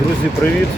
Друзі, привіт!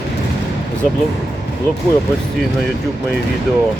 Заблокую постійно YouTube мої відео,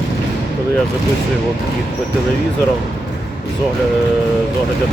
коли я записую їх по телевізорам з з оглядом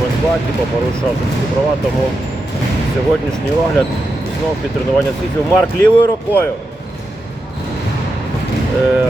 типу порушив авторські права, тому сьогоднішній огляд знову під тренування світів. Марк лівою рукою. Е,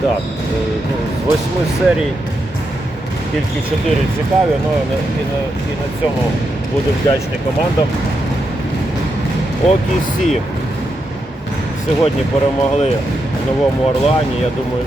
так, е, ну, з восьми серій тільки чотири цікаві, ну і на, і на цьому буду вдячний командам. OKC сьогодні перемогли в Новому Орлеані. Я думаю,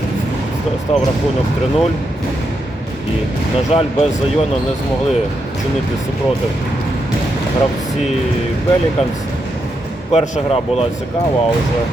став рахунок 3-0. І, на жаль, без Зайона не змогли чинити супротив гравці Pelicans. Перша гра була цікава, а вже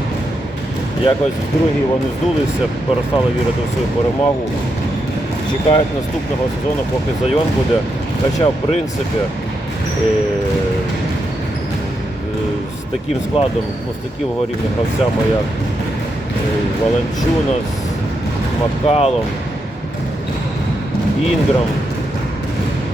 якось в другій вони здулися, перестали вірити в свою перемогу. Чекають наступного сезону, поки Зайон буде. Хоча, в принципі, е, з таким складом, ну, з такого рівня гравцями, як е, Валенчунас, Макалом, Інграм.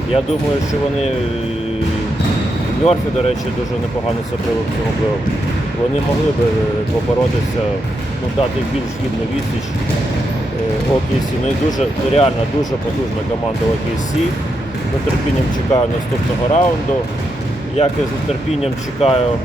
Я думаю, що вони е, Мьорфі, до речі, дуже непогано себе плей Вони могли б е, поборотися, ну, дати більш гідну відсіч е, Ну і дуже, реально дуже потужна команда OKC. З нетерпінням чекаю наступного раунду. Як і з нетерпінням чекаю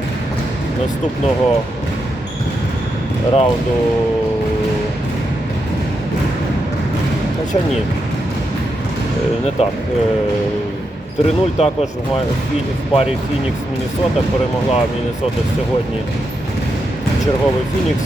наступного раунду. Хоча ні, Е, не так. Е, 3-0 також в парі Фінікс Міннесота перемогла Міннесота сьогодні черговий Фінікс.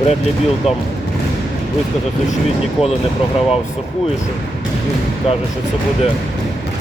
Бредлі Білл там висказався, що він ніколи не програвав суху і що він каже, що це буде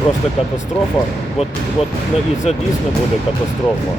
просто катастрофа. От, от, ну, і це дійсно буде катастрофа.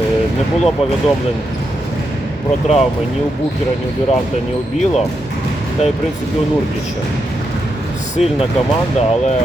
Е, Не було повідомлень про травми ні у Букера, ні у Дуранта, ні у Біла, та й в принципі у Нуркіча. Сильна команда, але.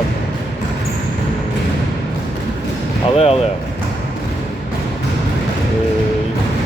Але, але. Е,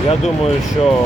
Я думаю, що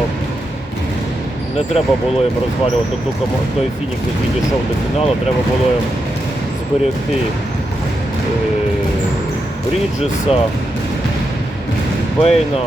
не треба було їм розвалювати ту той фінік, який дійшов до фіналу, треба було їм зберегти е, Бріджеса, Пейна,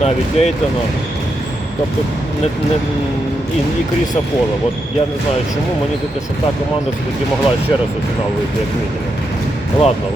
навіть Ейтона. Тобто не, не, і, і Кріса Пола. От я не знаю чому, мені здається, що та команда все-таки могла ще раз у фінал вийти, як мінімум. Ладно,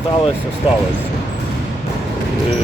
сталося, сталося. Е,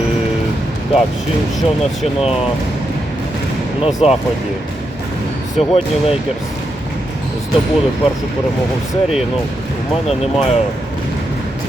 так, що, в нас ще на, на заході? Сьогодні Лейкерс здобули першу перемогу в серії. Ну, в мене немає.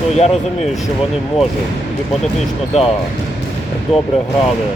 Ну, я розумію, що вони можуть. Гіпотетично, да, добре грали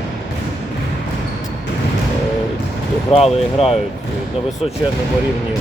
е, грали і грають на височенному рівні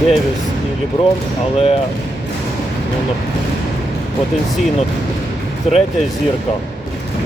Девіс і Ліброн, але ну, потенційно третя зірка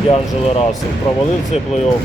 Д'Анджело Рассел провалив цей плей-офф.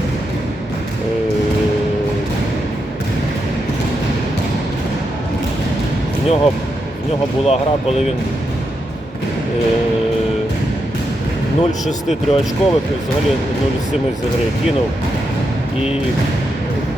Е, В нього, в нього була гра, коли він 0,6 триочкових і взагалі 0,7 з гри кинув. І,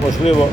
можливо,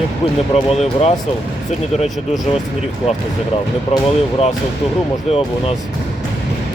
якби не провалив Рассел, сьогодні, до речі, дуже Остін Рів класно зіграв. Не провалив Рассел ту гру, можливо, б у нас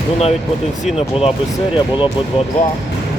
ну, навіть потенційно була б серія, було б 2-2.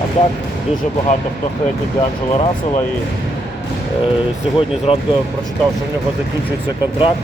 А так дуже багато хто хейтить Анджела Рассела. І е, сьогодні зранку прочитав, що в нього закінчується контракт.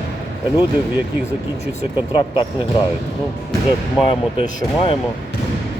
Люди, в яких закінчується контракт, так не грають. Ну, вже маємо те, що маємо.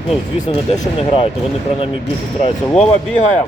Ну, звісно, не те, що не грають, а вони принаймні більше стараються. Вова, бігаємо!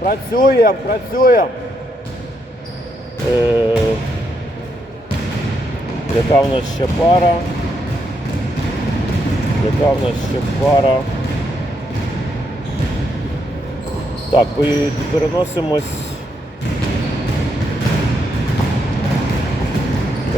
Працюємо, працюємо! Е, яка в нас ще пара? Яка в нас ще пара? Так, переносимось.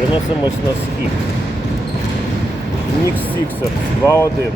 Переносимось на схід. Нікс Сіксерс 2-1.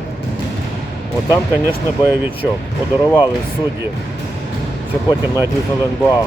От там, звісно, бойовичок. Подарували судді, що потім навіть визнали НБА.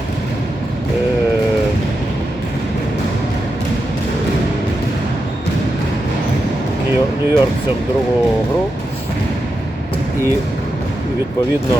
Нью- Нью-Йоркцям другу гру. І відповідно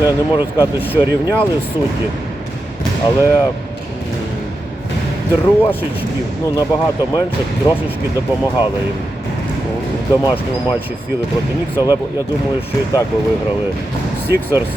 е, я не можу сказати, що рівняли судді, але трошечки, ну набагато менше, трошечки допомагали їм у домашньому матчі Філи проти Нікса, але я думаю, що і так би виграли Сіксерс.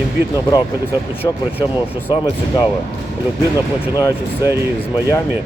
Ембіт набрав 50 очок, причому, що саме цікаве, людина, починаючи з серії з Майамі,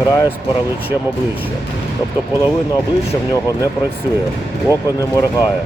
грає з параличем обличчя. Тобто половина обличчя в нього не працює, око не моргає.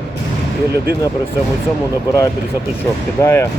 І людина при всьому цьому набирає 50 очок, кидає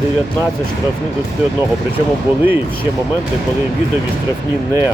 19 штрафних до 21. Причому були ще моменти, коли Ембітові штрафні не,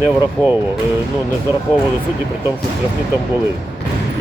не враховували, е, ну не зараховували судді, при тому, що штрафні там були.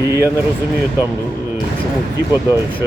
І я не розумію там, е, чому Тібода, що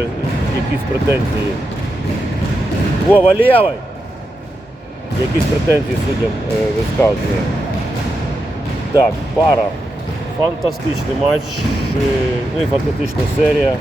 якісь претензії. Вова, лівий! Якісь претензії суддям е, висказує. Так, пара. Фантастичний матч, ну і фантастична серія.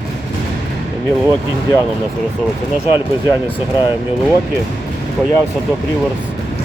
Мілуокі Індіана у нас вирисовується. На жаль, без Яніса грає Мілуокі. Боявся Док Ріверс,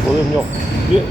коли в нього е,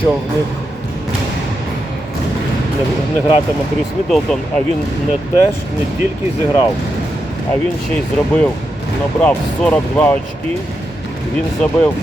що в них не, гратиме Кріс Міддлтон, а він не теж не тільки зіграв, а він ще й зробив, набрав 42 очки. Він забив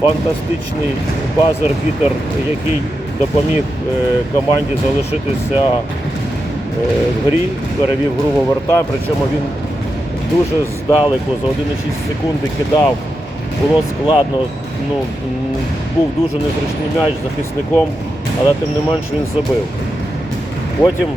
фантастичний базер-бітер, який допоміг е, команді залишитися в грі, перевів гру в овертайм, причому він дуже здалеку, за 1,6 секунди кидав. Було складно, ну, був дуже незручний м'яч захисником, але тим не менш він забив. Потім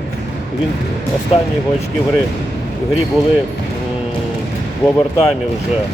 він останні його очки в гри, в грі були в овертаймі вже. Е,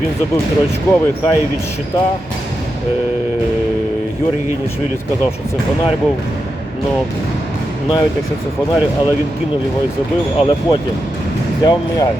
Він забив триочковий, хай від щита. Георгій Гінішвілі сказав, що це фонарь був. Ну, навіть якщо це фонарь, але він кинув його і забив, але потім взяв м'яч.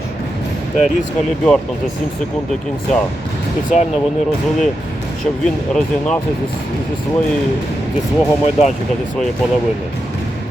Та Різ Халібертон за 7 секунд до кінця. Спеціально вони розвели, щоб він розігнався зі, зі, своєї, зі свого майданчика, зі своєї половини.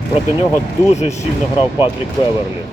Проти нього дуже щільно грав Патрік Беверлі.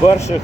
Перших,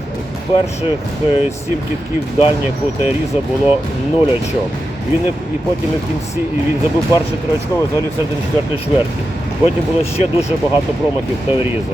перших е, сім кітків дальніх у Тайріза було 0 очок. Він і потім і в кінці і він забив перший триочковий взагалі в середині четвертої чверті. Потім було ще дуже багато промахів Тайріза.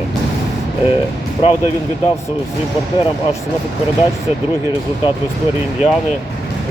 Е, Правда, він віддав своїм партнерам аж 17 передач. Це другий результат в історії Індіани.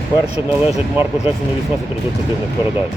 Перше належить Марку Джексону 18 результативних передач.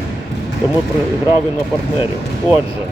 Тому грав він на партнерів. Отже,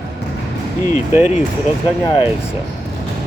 і Тайріс розганяється,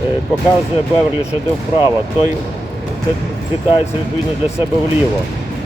е, показує Беверлі, що йде вправо, той хитається відповідно для себе вліво.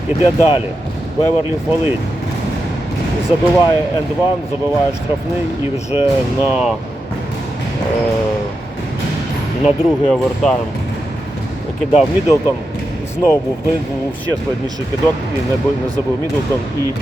Іде далі. Беверлі фолить. Забиває енд-ван, забиває штрафний і вже на, е, на другий овертайм кидав Міддлтон. Знову був, ну, був ще складніший кидок і не, не забив Міддлтон. І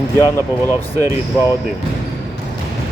Індіана повела в серії 2-1.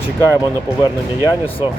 Чекаємо на повернення Яніса.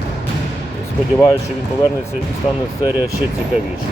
Сподіваюся, що він повернеться і стане серія ще цікавіше.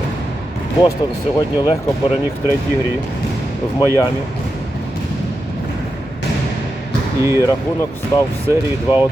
Бостон сьогодні легко переміг в третій грі в Майамі. І рахунок став в серії 2-1.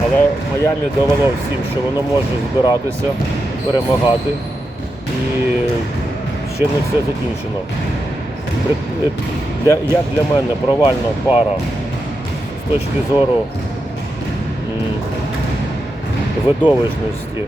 Але Майамі довело всім, що воно може збиратися, перемагати. І ще не все закінчено. Е, Для, як для мене провальна пара з точки зору видовищності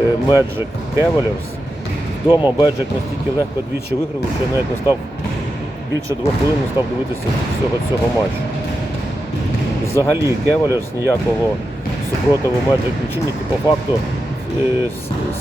е, Magic Cavaliers. Вдома Magic настільки легко двічі виграли, що я навіть не став більше двох хвилин не став дивитися всього цього матчу. Взагалі Cavaliers ніякого супротиву чинять, і по факту е,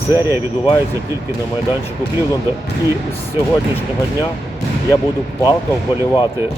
серія відбувається тільки на майданчику Клівленда. І з сьогоднішнього дня я буду палко вболівати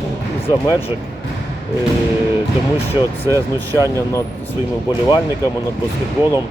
за Magic, е, тому що це знущання над своїми вболівальниками, над баскетболом.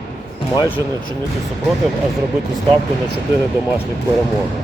Майже не чинити супротив, а зробити ставку на 4 домашніх перемоги.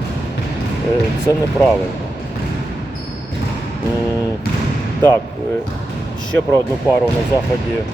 Е, Це неправильно. Так, ще про одну пару на заході. е,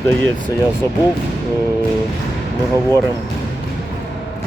Здається, я забув. Е, Ми говоримо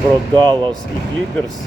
про Даллас і Кліперс.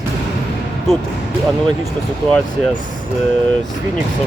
Тут аналогічна ситуація з, е, Фініксом,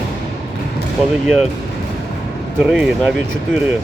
коли є три, навіть чотири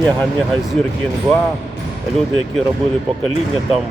мега-мега зірки НБА, люди, які робили покоління, там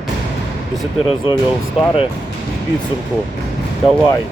десятиразові олстари в підсумку, Кавай.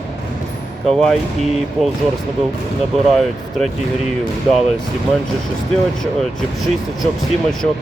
Кавай і Пол Джордж набирають в третій грі в менше 6 очок, чи 6 очок, 7 очок.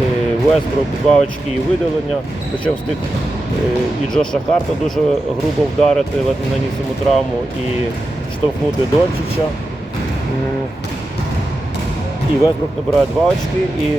Е, Вестбрук 2 очки і видалення. Причому встиг е, і Джоша Харта дуже грубо вдарити, наніс йому травму і штовхнути Дончича. І Весбрук набирає 2 очки. І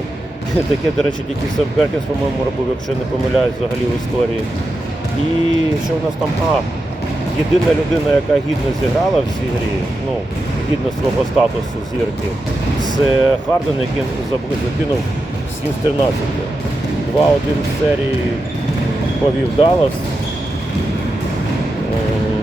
таке, до речі, тільки Сем Перкінс, по-моєму, робив, якщо не помиляюсь взагалі в історії. І що в нас там? А, єдина людина, яка гідно зіграла в цій грі, ну, гідно свого статусу зірки, це Харден, який закинув 7 з 13. 2-1 в серії повів Даллас. Ем,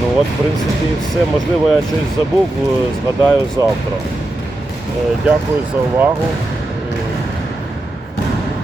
Ну от, в принципі, все. Можливо, я щось забув, е, згадаю завтра. Е, Дякую за увагу. Е,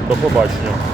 До побачення.